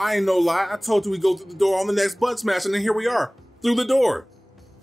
I ain't no lie. I told you we go through the door on the next butt smash, and then here we are, through the door.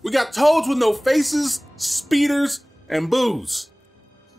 We got toads with no faces, speeders, and booze.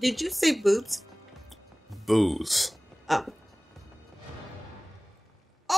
Did you say boots? Booze. Oh.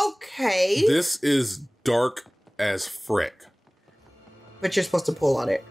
Okay. This is dark as frick. But you're supposed to pull on it.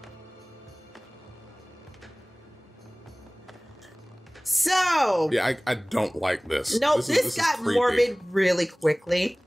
So. Yeah, I, I don't like this. No, this, this, is, this got morbid really quickly.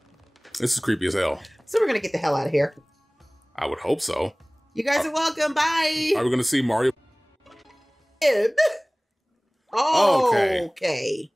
This is creepy as hell. So we're gonna get the hell out of here. I would hope so. You guys are welcome. Bye. Are we gonna see Mario? Ed. Oh, Okay. okay.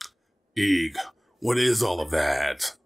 Eeg, what is all of that?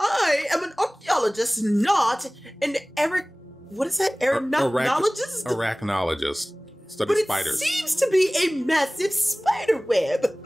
I am an archaeologist, not an Eric. What is that? Ar- Arachnologist? Arachnologist. Study but it spiders. seems to be a massive spider web.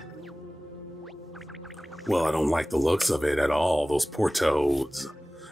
Well, I don't like the looks of it at all, those poor toads.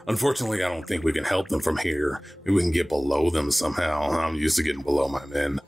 Unfortunately, I don't think we can help them from here. Maybe we can get below them somehow. I'm used to getting below my men.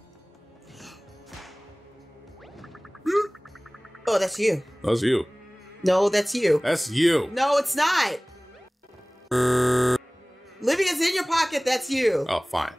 Hmm? Oh, that's you. That's you. No, that's you. That's you. No, it's not. Livia's in your pocket. That's you. Oh, fine.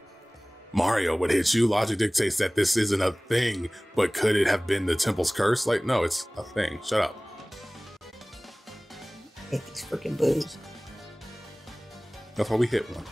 Mario, would hit you? Logic dictates that this isn't a thing, but could it have been the temple's curse? Like, no, it's a thing. Shut up. I hate these freaking boos. That's why we hit one.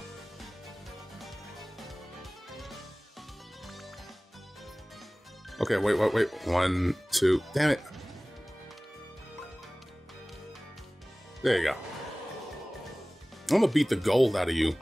Okay, wait, wait, wait. One, two. Damn it. There you go. I'm gonna beat the gold out of you.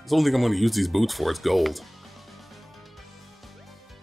It's the only thing I'm gonna use these boots for. It's gold.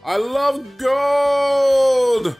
I love gold!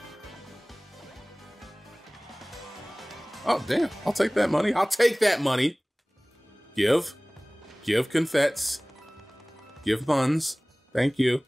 Oh, damn. I'll take that money. I'll take that money. Give. Give confettes. Give buns. Thank you.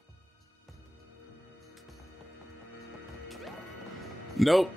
Nope.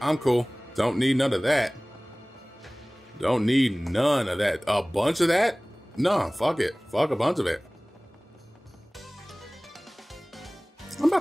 I'm cool. Don't need none of that. Don't need none of that. A bunch of that? No, fuck it. Fuck a bunch of it.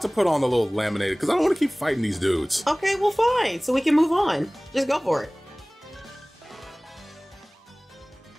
About to put on the little laminated because I don't want to keep fighting these dudes. Okay, well, fine. So we can move on. Just go for it.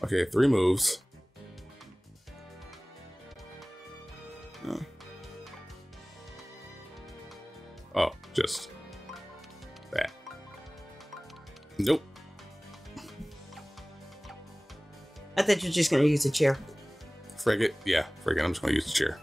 Okay, three moves. Oh, Oh, just that. Nope. I thought you were just going to use the chair. Frigate. Yeah, frigate. I'm just going to use the chair.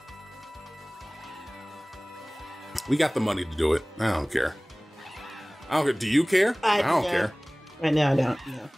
We got the money to do it. I don't care. I don't care. Do you care? I don't don't. care. Right now, I don't. No.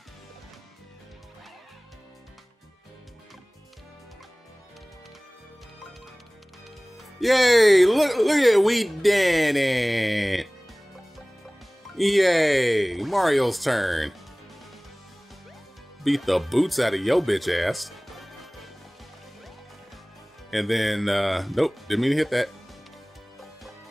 Yay! Look, look at we did it! Yay! Mario's turn. Beat the boots out of yo bitch ass. And then, uh, nope, didn't mean to hit that.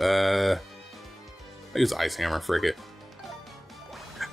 Uh, I use Ice Hammer, frigate.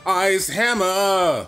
Ice Hammer!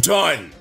Done!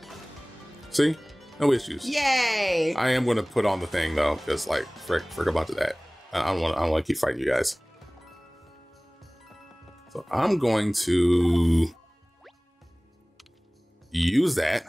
See? No issues. Yay! I am going to put on the thing though, because like, frick, frick a bunch of that. I I don't wanna, I don't want to keep fighting you guys. So I'm going to use that.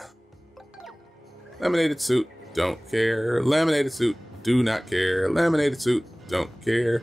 Laminated suit, don't care. Laminated suit, do not care. Laminated suit, don't care.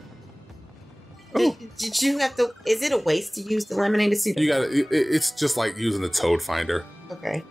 Oh, Did, did you have to? Is it a waste to use the laminated suit? you got it. It's just like using the Toad Finder. Okay.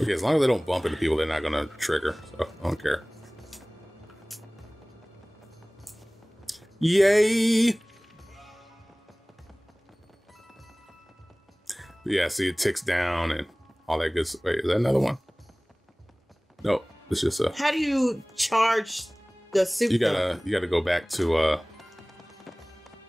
Okay, as long as they don't bump into people, they're not gonna trigger. So I don't care. Yay! Yeah, see, it ticks down and all that good. s- Wait, is that another one? No, it's just a. How do you charge the suit? You gotta, you gotta go back to. uh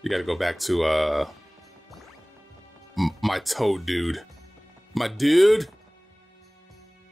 You gotta go back to. uh My toad dude, my dude,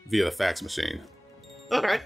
via the fax machine. Okay.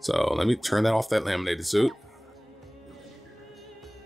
So let me turn that off that laminated suit.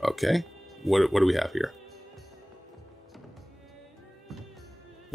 Okay. What what do we have here?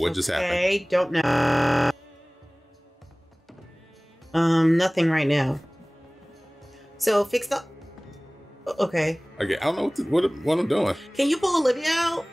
What just happened? Okay, don't know. Um, nothing right now. So fix the. Okay. Okay, I don't know what, to, what what I'm doing. Can you pull Olivia out?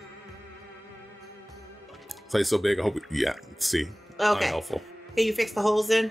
Place so big. I hope. It, yeah. See. Okay. helpful. Can you fix the holes in?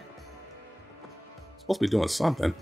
Supposed to be doing something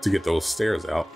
to get those stairs out.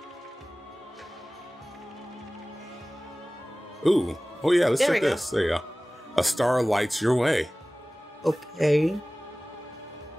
Ooh. Oh yeah. Let's There check we go. this. There you go. A star lights your way. Okay.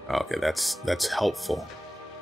Okay, that's that's helpful.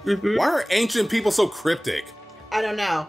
hmm Why are ancient people so cryptic? I don't know.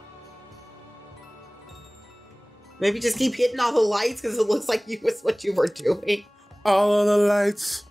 Maybe just keep hitting all the lights because it looks like you was what you were doing. All of the lights.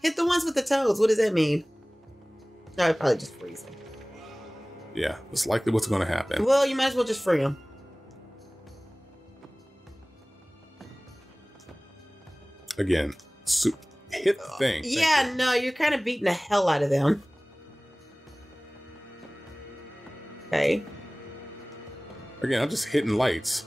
Hit the ones with the toes. What does that mean? No, I'd probably just freeze them. Yeah, it's likely what's going to happen. Well, you might as well just free them. Again, hit the thing. Yeah, no, you're kind of beating the hell out of them. Okay. Again, I'm just hitting lights.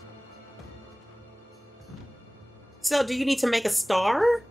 So, do you need to make a star?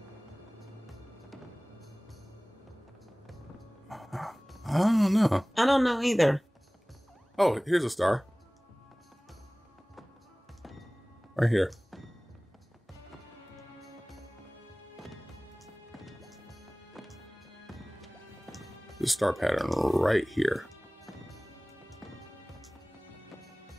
I don't know. I don't know either. Oh, here's a star. Right here. The star pattern right here.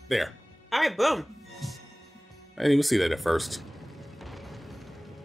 There. All right, boom. I didn't even see that at first.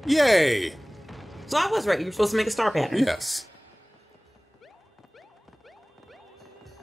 Yay! So I was right. You were supposed to make a star pattern. Yes.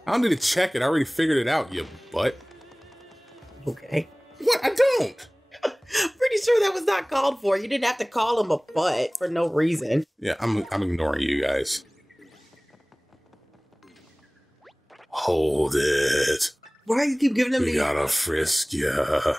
I don't need to check it. I already figured it out, you butt. Okay. What? I don't. Pretty sure that was not called for. You didn't have to call him a butt for no reason. Yeah, I'm I'm ignoring you guys. Hold it. Why do you keep giving them? We the? gotta frisk ya.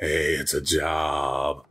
Hey, it's a job.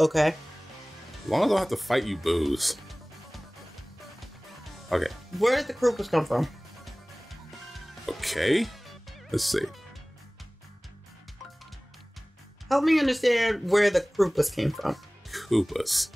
Okay. As long as I don't have to fight you, booze. Okay. Where did the Krupas come from? Okay. Let's see. Help me understand where the Krupas came from. Koopas.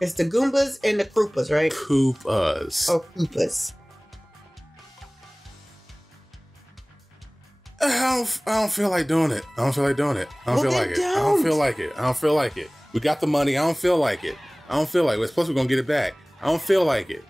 It's the Goombas and the Krupas, right? Koopas. Oh, Krupas. Don't, I don't feel like doing it. I don't feel like doing it. I don't Well, feel like it. I don't don't. feel like it. I don't feel like it. We got the money. I don't feel like it. I don't feel like it. Plus, we're gonna get it back. I don't feel like it.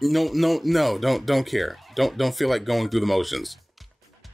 No, no, no. Don't, don't care. Don't, don't feel like going through the motions.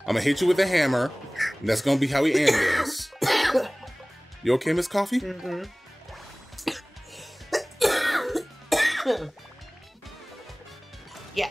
I'm gonna hit you with a hammer. And that's gonna be how we end this. You okay, Miss Coffee? Mm-hmm. yeah.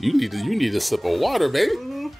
You need to, you need a sip of water, baby. Mhm.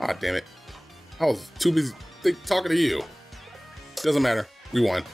Ah, damn it. I was too busy think, talking to you. Doesn't matter. We won.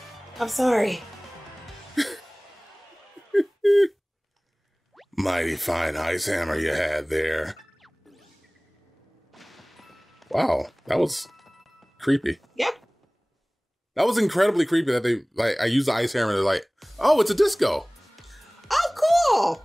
I'm sorry. Mighty fine ice hammer you had there. Wow, that was creepy. Yeah. That was incredibly creepy that they like I used the ice hammer, and they're like, oh, it's a disco. Oh, cool.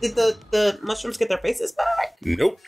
Did the the mushrooms get their faces back? Nope.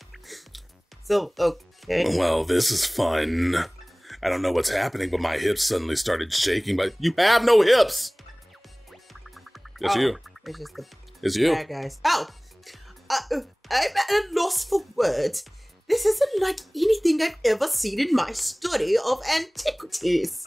So okay. Well, this is fun. I don't know what's happening, but my hips suddenly started shaking, but you have no hips. It's Oh. you. It's just the It's you. bad guys. Oh, uh, uh, I'm at a loss for words. This isn't like anything I've ever seen in my study of antiquities.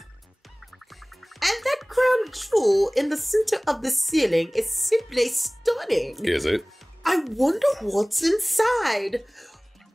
And that crown jewel in the center of the ceiling is simply stunning. Is it? I wonder what's inside.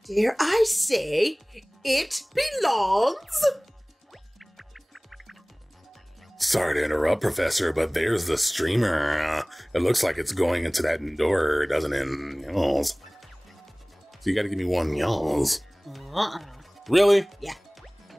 Dare I say, it belongs. Sorry to interrupt, Professor, but there's the streamer. Uh, it looks like it's going into that door, doesn't it? Yalls. So you gotta give me one yalls. Uh-uh. Really? Yeah.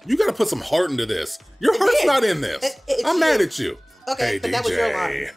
You gotta put some heart into this. Your I heart's did. not in this. I'm you. mad at you. Okay, hey, but DJ. that was your line.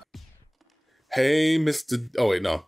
Hey, Mr. Oh, wait, no.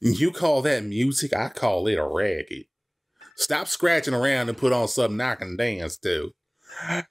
You call that music, I call it a reggae. Stop scratching around and put on something I can dance to.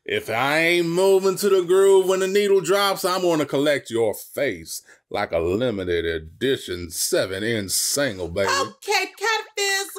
If I ain't moving to the groove when the needle drops, I'm gonna collect your face like a limited edition 7 inch single, baby. Okay, kind of feels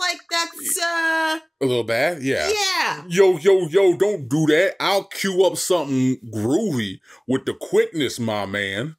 like that's uh A little bad, yeah. yeah. Yo, yo, yo, don't do that. I'll cue up something groovy with the quickness, my man.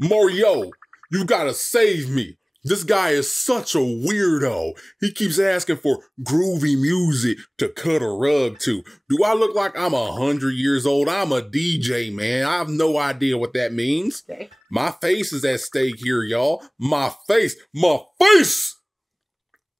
Mario, you gotta save me. This guy is such a weirdo. He keeps asking for groovy music to cut a rug to. Do I look like I'm a hundred years old? I'm a DJ, man. I have no idea what that means. Okay. My face is at stake here, y'all. My face, my face!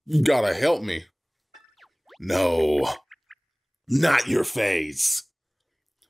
You gotta help me. No, not your face.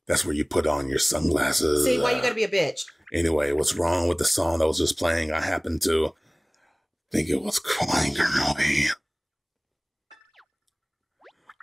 That's where you put on your sunglasses. See why you gotta be a bitch. Anyway, what's wrong with the song that was just playing? I happened to think it was quite girly.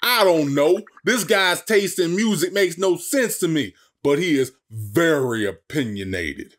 I don't know. This guy's taste in music makes no sense to me, but he is very opinionated.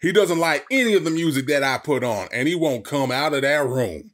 He doesn't like any of the music that I put on, and he won't come out of that room.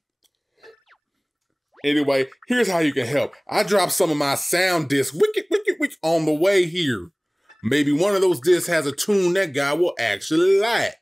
Anyway, here's how you can help. I dropped some of my sound discs, wicked, wicked, wicked, on the way here. Maybe one of those discs has a tune that guy will actually like.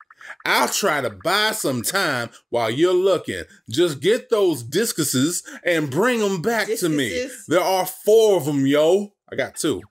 I'll try to buy some time while you're looking. Just get those discuses and bring them back to me. There are four of them, yo. I got two.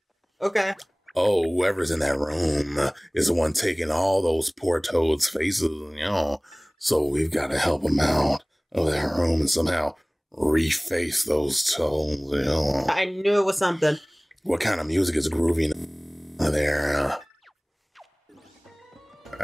Okay. Oh, whoever's in that room is the one taking all those poor toads' faces, you know. So we've got to help them out of that room and somehow reface those toads, you know. I knew it was something. What kind of music is groovy in there?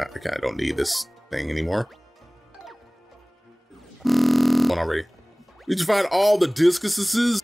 I kind of don't need this thing anymore. One already. Did you find all the discuses?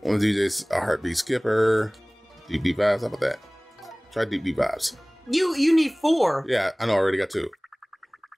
One of DJs, a heartbeat skipper, deep deep vibes. How about that? Try deep deep vibes. You you need four. Yeah, I know. I already got two.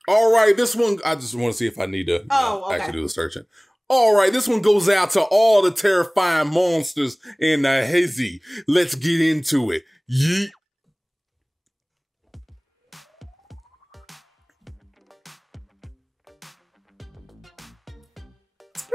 All right, this one. I just want to see if I need to Oh, know, okay. actually do the searching. All right, this one goes out to all the terrifying monsters in the hizzy. Let's get into it. Yeet.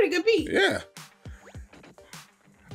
Pretty good beat. Yeah.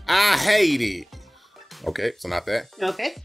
I hate it. Okay, so not that. Okay.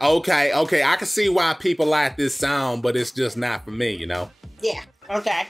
Okay, okay. I can see why people like this sound, but it's just not for me, you know? Yeah. Okay.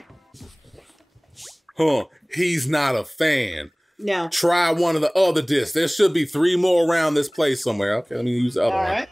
Huh. He's not a fan. No. Try one of the other discs. There should be three more around this place somewhere. Okay, let me use the All other one. right.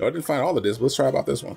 No, I didn't find all of this. Let's try about this one.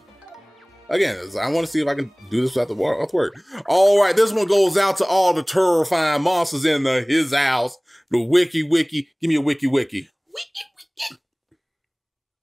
Again, I want to see if I can do this without the wa- without work. All right, this one goes out to all the terrifying monsters in the his house. The wiki wiki. Give me a wiki wiki. Wiki wiki.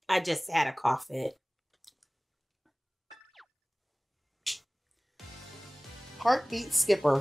I just had a cough fit. Heartbeat skipper.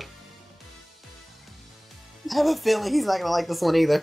I have a feeling he's not gonna like this one either.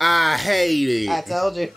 I hate it. I told you.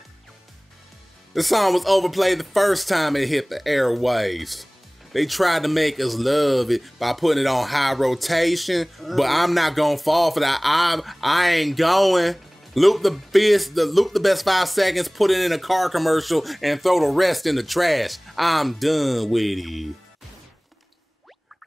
The song was overplayed the first time it hit the airwaves. They tried to make us love it by putting it on high rotation, but I'm not gonna fall for that. I'm I ain't going. Loop the best, the loop the best five seconds, put it in a car commercial, and throw the rest in the trash. I'm done with it.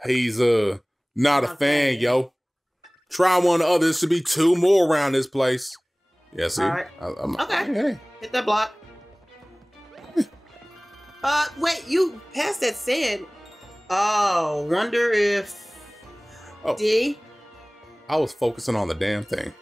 He's uh not a fan, yo. Try one of the others. Should be two more around this place. Yeah, see, right. I, Okay. Hey, Hit that block. Uh, wait, you passed that sand. Oh, wonder if Oh. D. I was focusing on the damn thing.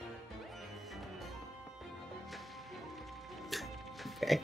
Okay.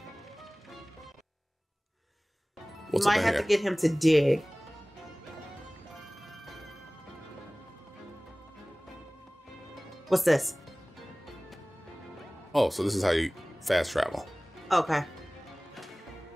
What's might have here? to get him to dig. What's this? Oh, so this is how you fast travel. Okay.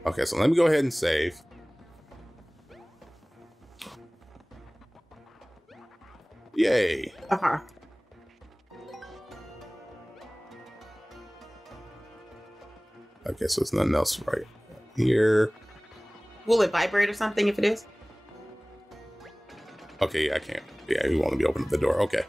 Okay, so let me go ahead and save. Yay. Uh huh. Okay, so it's nothing else right here. Will it vibrate or something if it is? Okay, yeah, I can't. Yeah, we want to be opening the door. Okay.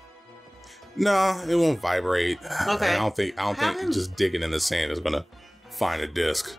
No, it won't vibrate. Okay. I don't think I don't How think just digging in the sand is gonna find a disc.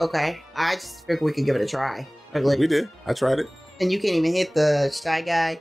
Okay. I just figured we could give it a try. We did. I tried it. And you can't even hit the shy guy.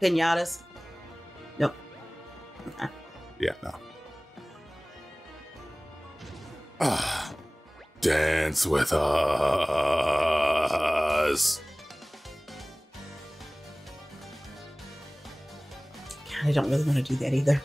Pinatas. Nope. Yeah, no. Ah, Dance with us. God, I don't really want to do that either.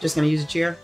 Just gonna use a chair.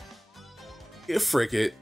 Yeah, frick it.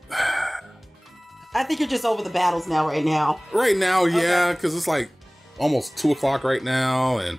I think you're just over the battles now, right now. Right now, yeah, because it's like almost two o'clock right now, and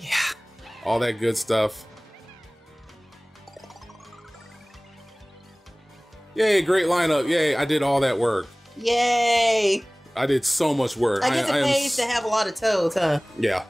Yeah. all that good stuff. Yay, great lineup. Yay, I did all that work. Yay! I did so much work. I guess I it am pays s- to have a lot of toes, huh? Yeah.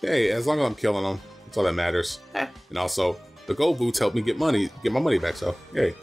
Hey, as long as I'm killing them, that's all that matters. And also, the gold boots help me get money, get my money back. So, yay.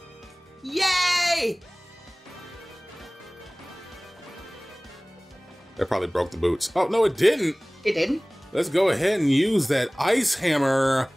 Yay! That probably broke the boots. Oh no, it didn't. It didn't. Let's go ahead and use that ice hammer.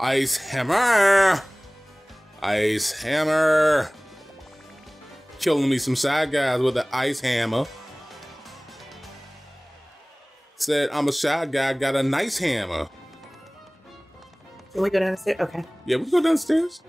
Ice hammer. Ice hammer. Killing me some side guys with the ice hammer. Said I'm a shy guy, got a nice hammer. Can we go downstairs? Okay. Yeah, we can go downstairs.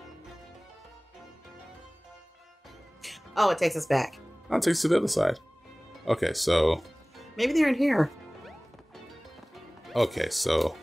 Oh, it takes us back. I'll take you to the other side. Okay, so Maybe they're in here. okay, so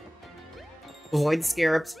Avoid the scarabs.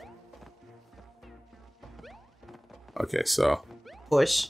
okay, so Push.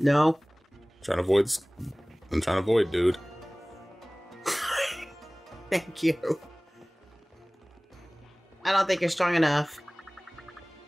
No. trying to avoid. I'm trying to avoid, dude. Thank you. I don't think you're strong enough.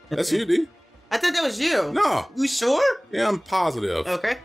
That's you, D. I thought that was you. No, You sure? yeah, I'm positive. Okay.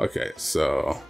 Okay, so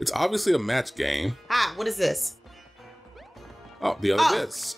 it's obviously a match game. Ah, what is this? Oh, the other Oh. discs.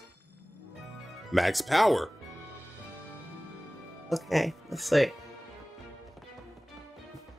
Max power. Okay, let's see.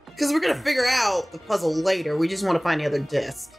Because we're gonna figure out the puzzle later. We just want to find the other disc.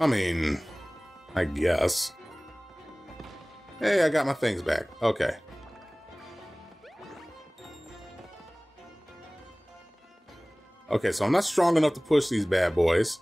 I mean, I guess. Hey, I got my things back. Okay. Okay, so I'm not strong enough to push these bad boys.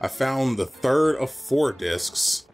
I found the third of four discs.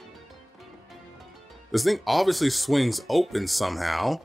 This thing obviously swings open somehow.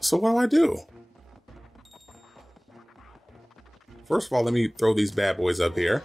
So what do I do? First of all, let me throw these bad boys up here.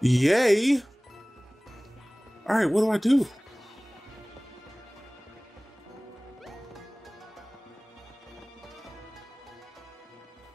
Yay! Alright, what do I do?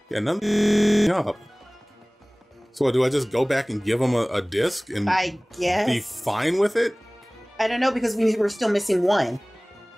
Yeah, nothing up. So what, do I just go back and give them a, a disc and I guess. be fine with it? I don't know because we were still missing one.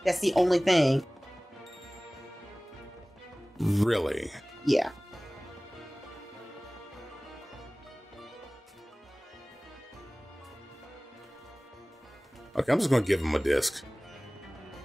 That's the only thing. Really? Yeah. Okay, I'm just gonna give him a disc.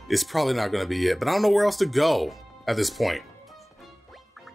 It's probably not gonna be it, but I don't know where else to go at this point.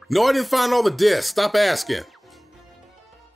No, I didn't find all the discs. Stop asking.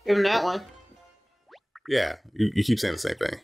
Give him that one. Yeah, you, you keep saying the same thing.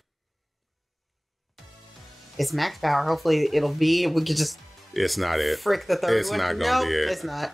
It's max power. Hopefully it'll be. We could just It's not it. frick the third It's one. not gonna be it. It's not.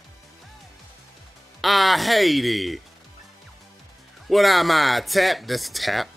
I hate it. What am I? Tap this tap.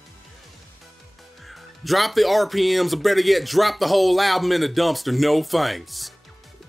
Drop the RPMs, or better yet, drop the whole album in the dumpster. No thanks.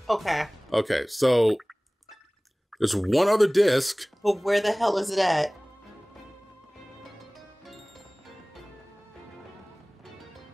Okay. Okay, so there's one other disc. But where the hell is it at?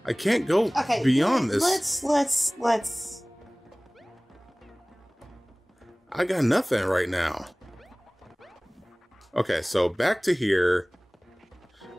I can't go Okay. beyond this. Let's let's let's. I got nothing right now. Okay, so back to here.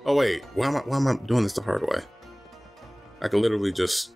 Oh wait, why am I why am I doing this the hard way? I could literally just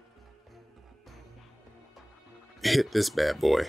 hit this bad boy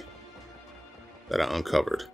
that I uncovered.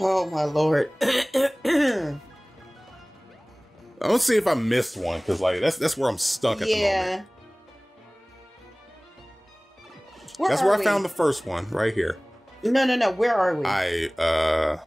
Oh my lord. I'm gonna see if I missed one because like that's that's where I'm stuck at the moment. yeah. Where That's where I we? found the first one, right here. No, no, no. Where are we? I uh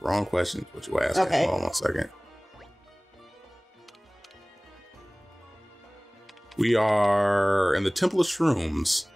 wrong question. What you asking? Okay. Hold on one second. We are in the Temple of Shrooms.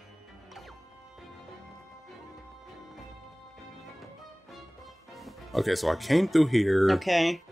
Okay, so I came through here. Okay.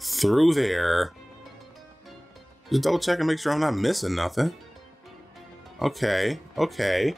Through there. Just double check and make sure I'm not missing nothing. Okay, okay.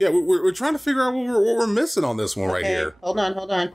Yeah, we- we're, we're trying to figure out what we're, what we're missing on this one right here. Hold on, hold on.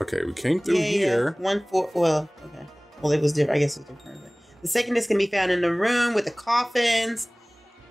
Okay, we came through yeah, yeah, here. One four. Well, okay. Well, it was different. I guess it was different. The second disc can be found in the room with the coffins.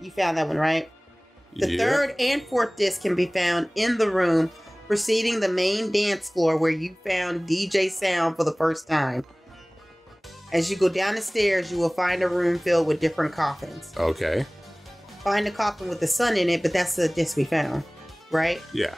You found that one, right? The Yeah. third and fourth disc can be found in the room preceding the main dance floor where you found DJ Sound for the first time. As you go down the stairs, you will find a room filled with different coffins. Okay. Find a coffin with the sun in it, but that's the disc we found, right? Yeah.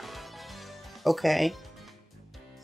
Okay.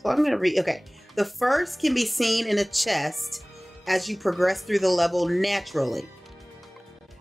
I'm gonna read. Okay. The first can be seen in a chest as you progress through the level naturally.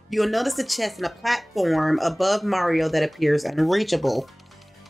You'll notice a chest in a platform above Mario that appears unreachable.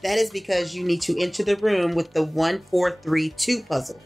That is because you need to enter the room with the 1432 puzzle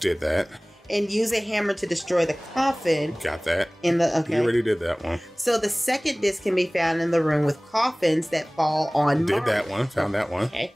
Did that. and use a hammer to destroy the coffin Got that. in the okay. You already did that one. So the second disc can be found in the room with coffins that fall on Did Mario. that one. Found that one. Okay.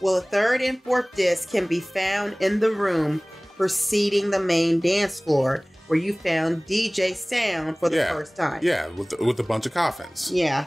Well, the third and fourth disc can be found in the room preceding the main dance floor where you found DJ Sound for the Yeah. first time. Yeah, with the, with a bunch of coffins. Yeah.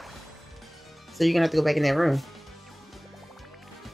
So you're gonna have to go back in that room.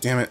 Damn it.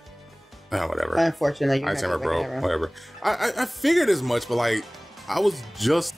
Oh, whatever. Unfortunately, you're I gonna have to said go bro. back in that room. Whatever. I, I I figured as much, but like I was just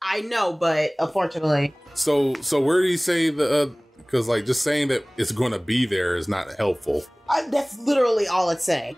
I know, but unfortunately, so so. Where do you say the? Uh, because like just saying that it's going to be there is not helpful. I, that's literally all it's saying.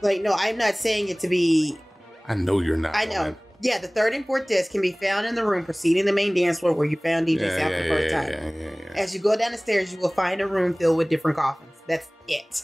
Like, no, I'm not saying it to be. I know you're not. I know. Glenn. Yeah, the third and fourth disc can be found in the room preceding the main dance floor where you found DJ Yeah, Sound yeah, for the first yeah, time. yeah. As you go down the stairs, you will find a room filled with different coffins. That's it.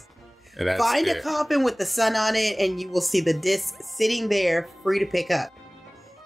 That's find a coffin with the sun on it, and you will see the disc sitting there, free to pick up.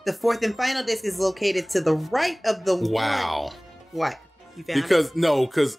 The fourth and final disc is located to the right of the one- Wow. What? You found it? Because no, because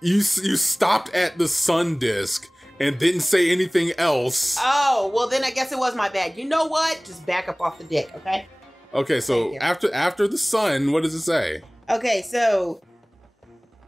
you you stopped at the sun disk and didn't say anything else. Oh, well then I guess it was my bad. You know what? Just back up off the dick, okay? Okay, so after after the sun, what does it say? Okay, so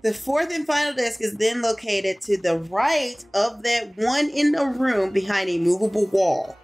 the fourth and final disc is then located to the right of that one in the room behind a movable wall.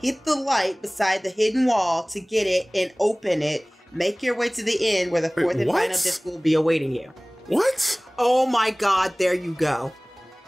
Hit the light beside the hidden wall to get it and open it. Make your way to the end where the Wait, fourth and final disc will be awaiting you. What? Oh my god, there you go.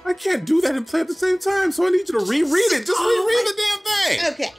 I can't do that and play at the same time, so I need you to reread it. Just Oh reread my- the damn thing. Okay.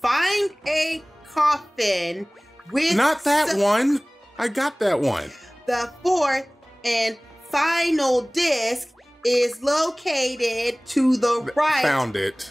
Find a coffin with Not that one. I got that one. The fourth and final disc is located to the right Found it.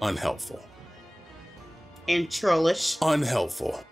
Unhelpful. and churlish. Unhelpful.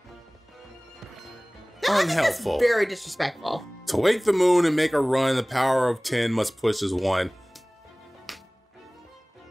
I think that's Unhelpful. Very disrespectful. To wake the moon and make a run, the power of ten must push as one.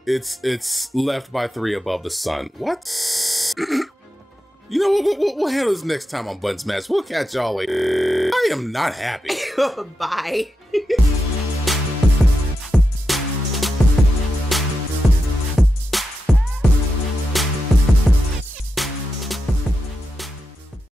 It's it's left by three above the sun. What? you know what? We'll, we'll handle this next time on Button Smash. We'll catch y'all later. I am not happy. Bye.